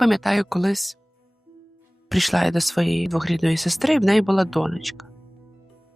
пам'ятаю, колись прийшла я до своєї двохрідної сестри, і в неї була донечка.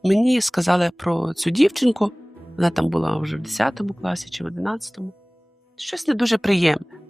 Мені сказали про цю дівчинку, вона там була вже в 10 класі чи в 11. Щось не дуже приємне.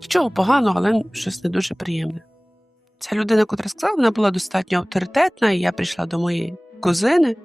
Нічого поганого, але щось не дуже приємне. Ця людина, котра сказала, вона була достатньо авторитетна, і я прийшла до моєї кузини,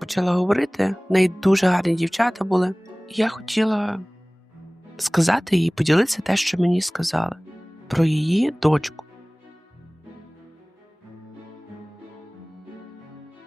почала говорити. В неї дуже гарні дівчата були. І я хотіла сказати їй, поділитися те, що мені сказали про її дочку.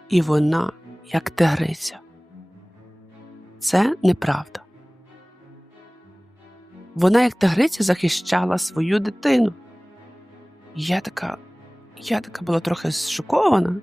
І вона, як тигриця. Це неправда. Вона, як тигриця, захищала свою дитину. Я така, я така була трохи шокована.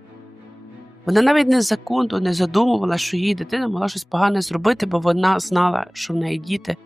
Вона навіть не секунду не задумувала, що її дитина могла щось погане зробити, бо вона знала, що в неї діти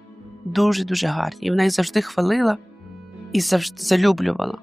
дуже-дуже гарні. І вона їх завжди хвалила і завжди залюблювала.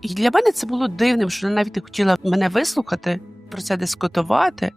І для мене це було дивним, що вона навіть не хотіла мене вислухати, про це дискутувати,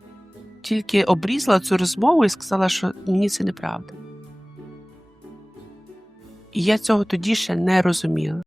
тільки обрізала цю розмову і сказала, що мені це неправда. І я цього тоді ще не розуміла.